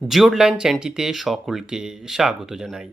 জিওডলাইন চ্যানেলটিতে সকলকে স্বাগত জানাই,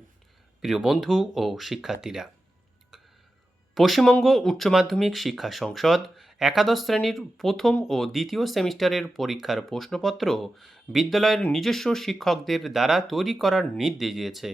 প্রিয় বন্ধু ও শিক্ষার্থীরা। পশ্চিমবঙ্গ উচ্চ মাধ্যমিক শিক্ষা সংসদ একাদশ শ্রেণির প্রথম ও দ্বিতীয় সেমিস্টারের পরীক্ষার প্রশ্নপত্র বিদ্যালয়ের নিজস্ব শিক্ষকদের দ্বারা তৈরি করার নির্দেশ দিয়েছে।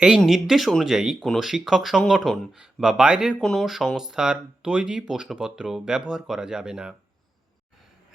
এই নির্দেশ অনুযায়ী কোনো শিক্ষক সংগঠন বা বাইরের কোনো সংস্থার তৈরি প্রশ্নপত্র ব্যবহার করা যাবে না।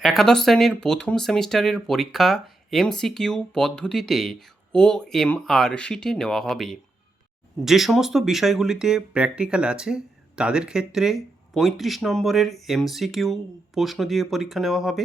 একাদশ শ্রেণির প্রথম সেমিস্টারের পরীক্ষা এমসিকিউ পদ্ধতিতে ও এম আর শিটে নেওয়া হবে। যে সমস্ত বিষয়গুলিতে প্র্যাকটিক্যাল আছে, তাদের ক্ষেত্রে পঁয়ত্রিশ নম্বরের এমসিকিউ প্রশ্ন দিয়ে পরীক্ষা নেওয়া হবে।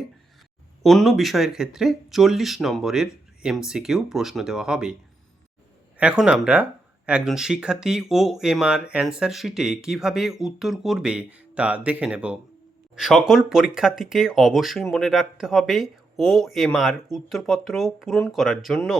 অন্য বিষয়ের ক্ষেত্রে চল্লিশ নম্বরের এমসিকিউ প্রশ্ন দেওয়া হবে। এখন আমরা একজন শিক্ষার্থী ও এম আর অ্যান্সার শিটে কীভাবে উত্তর করবে তা দেখে নেব। সকল পরীক্ষার্থীকে অবশ্যই মনে রাখতে হবে ও এম উত্তরপত্র পূরণ করার জন্য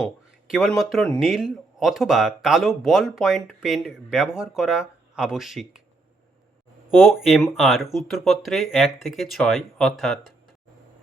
কেবলমাত্র নীল অথবা কালো বল পয়েন্ট পেন ব্যবহার করা আবশ্যিক। ও এম আর উত্তরপত্রে এক থেকে ছয় অর্থাৎ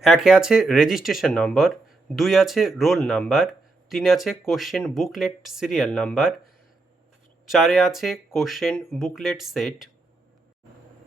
একে আছে রেজিস্ট্রেশন নম্বর দুই আছে রোল নাম্বার তিনে আছে কোশ্চেন বুকলেট সিরিয়াল নাম্বার চারে আছে কোশ্চেন বুকলেট সেট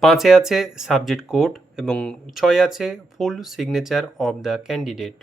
পাঁচে আছে সাবজেক্ট কোড এবং ছয় আছে full signature of the candidate,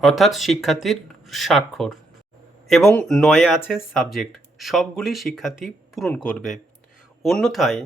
অর্থাৎ শিক্ষার্থীর স্বাক্ষর, এবং নয়ে আছে সাবজেক্ট, সবগুলি শিক্ষার্থী পূরণ করবে। অন্যথায়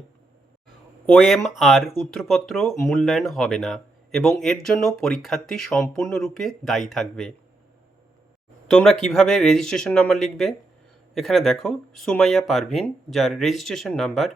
ওএম আর উত্তরপত্র মূল্যায়ন হবে না, এবং এর জন্য পরীক্ষার্থী সম্পূর্ণরূপে দায়ী থাকবে। তোমরা কীভাবে রেজিস্ট্রেশন নাম্বার লিখবে? এখানে দেখো, সুমাইয়া পারভিন, যার registration number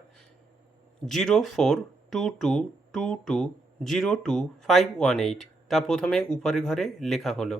zero four two two two two zero two five one eight, তা প্রথমে উপরের ঘরে লেখা হলো।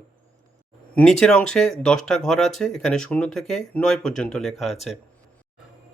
নিচের অংশে দশটা ঘর আছে, এখানে শূন্য থেকে নয় পর্যন্ত লেখা আছে।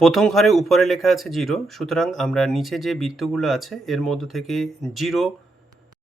প্রথম ঘরে উপরে লেখা আছে জিরো, সুতরাং আমরা নিচে যে বৃত্তগুলো আছে, এর মধ্য থেকে জিরো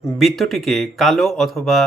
বৃত্তটিকে কালো অথবা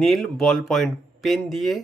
নীল বল পয়েন্ট পেন দিয়ে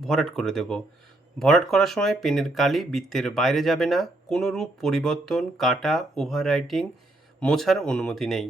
ভরাট করে দেব। ভরাট করার সময় পেনের কালি বৃত্তের বাইরে যাবে না কোনো রূপ পরিবর্তন, কাটা, ওভাররাইটিং, মোছার অনুমতি নেই।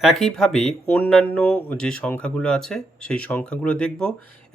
একইভাবে অন্যান্য যে সংখ্যাগুলো আছে, সেই সংখ্যাগুলো দেখব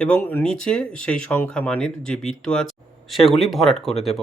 এবং নিচে সেই সংখ্যা মানের যে বৃত্ত আছে, সেগুলি ভরাট করে দেব।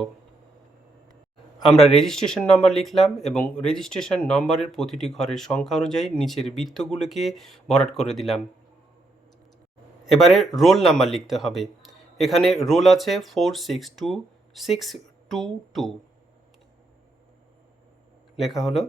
আমরা রেজিস্ট্রেশন নাম্বার লিখলাম এবং রেজিস্ট্রেশন নম্বরের প্রতিটি ঘরের সংখ্যা অনুযায়ী নিচের বৃত্তগুলোকে ভরাট করে দিলাম। এবারে রোল নাম্বার লিখতে হবে। এখানে রোল আছে four six two six two two লেখা হলো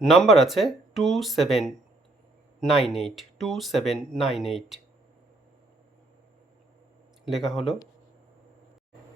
নাম্বার আছে two seven nine eight two seven nine eight লেখা হলো,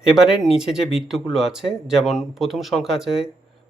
এবারে নিচে যে বৃত্তগুলো আছে, যেমন প্রথম সংখ্যা আছে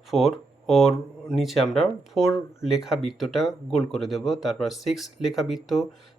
ফোর ওর নিচে আমরা ফোর লেখা বৃত্তটা গোল করে দেব, তারপর সিক্স লেখা বৃত্ত,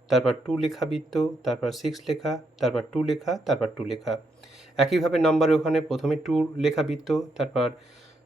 তারপর টু লেখা বৃত্ত, তারপর সিক্স লেখা, তারপর টু লেখা, তারপর টু লেখা। একইভাবে নাম্বারে ওখানে প্রথমে টু লেখা বৃত্ত, তারপর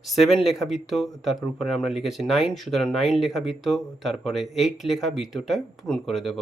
সেভেন লেখা বৃত্ত তারপর উপরে আমরা লিখেছি নাইন সুতরাং নাইন লেখা বৃত্ত তারপরে এইট লেখা বৃত্তটা পূরণ করে দেব।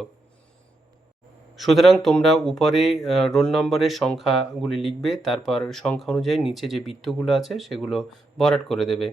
সুতরাং তোমরা উপরে রোল নম্বরের সংখ্যাগুলি লিখবে, তারপর সংখ্যা অনুযায়ী নিচে যে বৃত্তগুলো আছে সেগুলো ভরাট করে দেবে।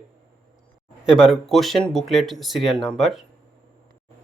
এবার কোশ্চেন বুকলেট সিরিয়াল নাম্বার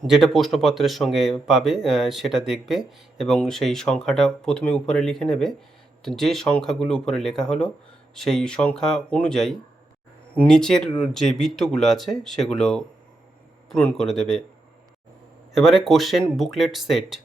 যেটা প্রশ্নপত্রের সঙ্গে পাবে সেটা দেখবে এবং সেই সংখ্যাটা প্রথমে উপরে লিখে নেবে। যে সংখ্যাগুলো উপরে লেখা হলো, সেই সংখ্যা অনুযায়ী নিচের যে বৃত্তগুলো আছে, সেগুলো পূরণ করে দেবে। এবারে কোশ্চেন বুকলেট সেট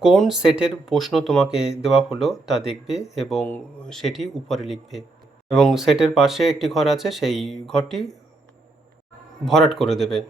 কোন সেটের প্রশ্ন তোমাকে দেওয়া হলো তা দেখবে এবং সেটি উপরে লিখবে। এবং সেটের পাশে একটি ঘর আছে, সেই ঘরটি ভরাট করে দেবে।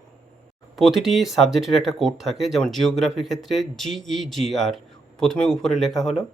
প্রতিটি সাবজেক্টের একটা কোড থাকে, যেমন জিওগ্রাফির ক্ষেত্রে জিইজিআর প্রথমে উপরে লেখা হলো।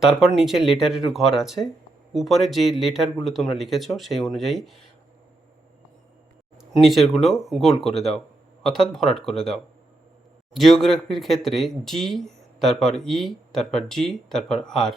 তারপর নিচে লেটারের ঘর আছে উপরে যে লেটারগুলো তোমরা লিখেছো, সেই অনুযায়ী নিচেরগুলো গোল করে দাও, অর্থাৎ ভরাট করে দাও। জিওগ্রাফির ক্ষেত্রে জি তারপর ই তারপর জি তারপর আর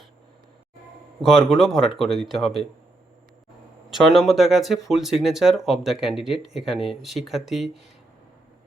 ঘরগুলো ভরাট করে দিতে হবে। ছয় নম্বর দেখা আছে full signature of the candidate এখানে শিক্ষার্থী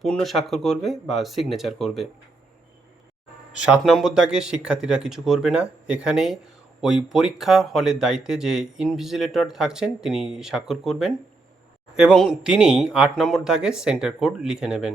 পূর্ণ স্বাক্ষর করবে বা সিগনেচার করবে। সাত নম্বর দাগে শিক্ষার্থীরা কিছু করবে না। এখানে ওই পরীক্ষা হলের দায়িত্বে যে ইনভিজিলেটর থাকছেন, তিনি স্বাক্ষর করবেন এবং তিনি আট নম্বর দাগে সেন্টার কোড লিখে নেবেন।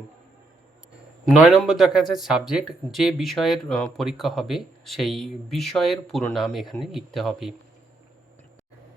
নয় নম্বর দেখা যাচ্ছে সাবজেক্ট, যে বিষয়ের পরীক্ষা হবে, সেই বিষয়ের পুরো নাম এখানে লিখতে হবে।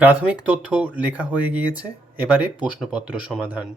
প্রাথমিক তথ্য লেখা হয়ে গিয়েছে, এবারে প্রশ্নপত্র সমাধান।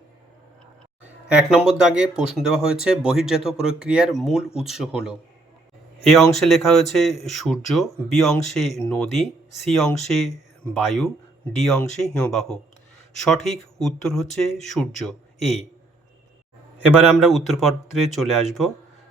এক নম্বর দাগে প্রশ্ন দেওয়া হয়েছে, বহির্জাত প্রক্রিয়ার মূল উৎস হলো। এ অংশে লেখা হয়েছে সূর্য, বি অংশে নদী, সি অংশে বায়ু, ডি অংশে হিমবাহ। সঠিক উত্তর হচ্ছে সূর্য, এ। এবার আমরা উত্তরপত্রে চলে আসব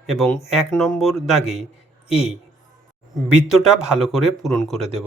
এবং এক নম্বর দাগে এ, বৃত্তটা ভালো করে পূরণ করে দেব।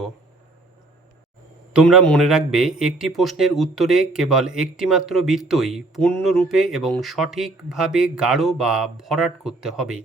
তোমরা মনে রাখবে একটি প্রশ্নের উত্তরে কেবল একটি মাত্র বৃত্তই পূর্ণরূপে এবং সঠিকভাবে গাঢ় বা ভরাট করতে হবে।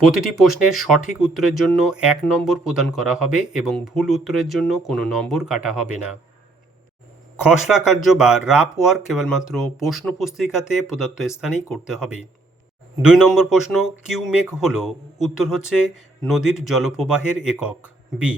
প্রতিটি প্রশ্নের সঠিক উত্তরের জন্য এক নম্বর প্রদান করা হবে এবং ভুল উত্তরের জন্য কোনো নম্বর কাটা হবে না। খসড়া কার্য বা রাপ ওয়ার্ক কেবলমাত্র প্রশ্ন পুস্তিকাতে প্রদত্ত স্থানেই করতে হবে। দুই নম্বর প্রশ্ন কিউমেক হল? উত্তর হচ্ছে, নদীর জলপ্রবাহের একক বি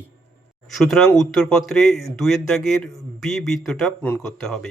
সুতরাং উত্তরপত্রে দুয়ের দাগের বি বৃত্তটা পূরণ করতে হবে।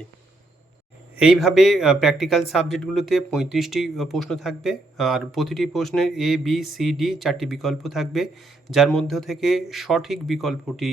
এইভাবে প্র্যাকটিক্যাল সাবজেক্টগুলোতে পঁয়ত্রিশটি প্রশ্ন থাকবে। আর প্রতিটি প্রশ্নের এ বি সি ডি চারটি বিকল্প থাকবে, যার মধ্য থেকে সঠিক বিকল্পটি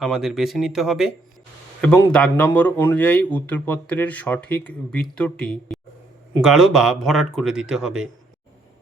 আমাদের বেছে নিতে হবে। এবং দাগ নম্বর অনুযায়ী উত্তরপত্রের সঠিক বৃত্তটি গাঢ় বা ভরাট করে দিতে হবে।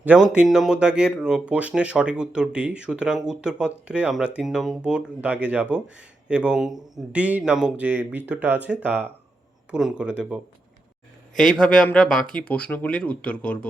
যেমন, তিন নম্বর দাগের প্রশ্নের সঠিক উত্তরটি, সুতরাং উত্তরপত্রে আমরা তিন নম্বর দাগে যাব এবং ডি নামক যে বৃত্তটা আছে তা পূরণ করে দেব। এইভাবে আমরা বাকি প্রশ্নগুলির উত্তর করব।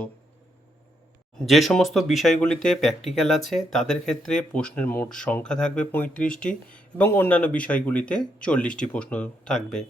যে সমস্ত বিষয়গুলিতে প্র্যাকটিক্যাল আছে, তাদের ক্ষেত্রে প্রশ্নের মোট সংখ্যা থাকবে পঁয়ত্রিশটি এবং অন্যান্য বিষয়গুলিতে চল্লিশটি প্রশ্ন থাকবে।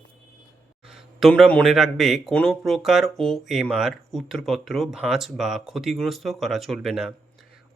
তোমরা মনে রাখবে, কোনো প্রকার ও এমআর উত্তরপত্র, ভাঁজ বা ক্ষতিগ্রস্ত করা চলবে না।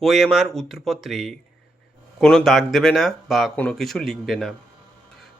ও এমআর উত্তরপত্রে কোনো দাগ দেবে না বা কোনো কিছু লিখবে না।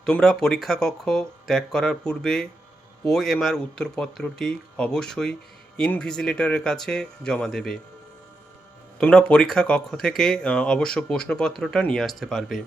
তোমরা পরীক্ষা কক্ষ ত্যাগ করার পূর্বে ও এমআর উত্তরপত্রটি অবশ্যই ইনভিজিলেটরের কাছে জমা দেবে। তোমরা পরীক্ষা কক্ষ থেকে অবশ্য প্রশ্নপত্রটা নিয়ে আসতে পারবে।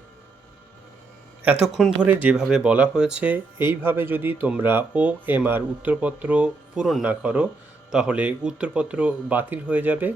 এতক্ষণ ধরে যেভাবে বলা হয়েছে, এইভাবে যদি তোমরা ও এমআর উত্তরপত্র পূরণ না করো, তাহলে উত্তরপত্র বাতিল হয়ে যাবে।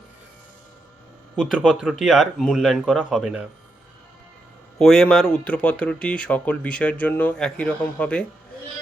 উত্তরপত্রটি আর মূল্যায়ন করা হবে না। ওএমআর উত্তরপত্রটি সকল বিষয়ের জন্য একই রকম হবে।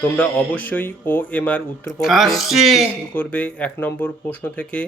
তোমরা অবশ্যই ওএমআর উত্তরপত্র আসছি। শুরু করবে এক নম্বর প্রশ্ন থেকে।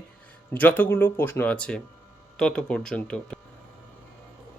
যতগুলো প্রশ্ন আছে তত পর্যন্ত।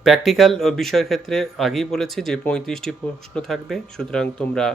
প্র্যাকটিক্যাল বিষয়ের ক্ষেত্রে আগেই বলেছি যে পঁয়ত্রিশটি প্রশ্ন থাকবে সুতরাং তোমরা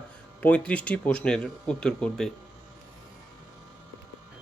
পঁয়ত্রিশটি প্রশ্নের উত্তর করবে।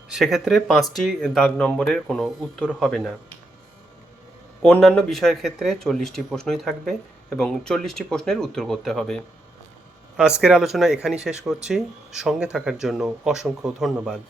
সেক্ষেত্রে পাঁচটি দাগ নম্বরের কোনো উত্তর হবে না। অন্যান্য বিষয়ের ক্ষেত্রে চল্লিশটি প্রশ্নই থাকবে এবং চল্লিশটি প্রশ্নের উত্তর করতে হবে। আজকের আলোচনা এখানেই শেষ করছি। সঙ্গে থাকার জন্য অসংখ্য ধন্যবাদ।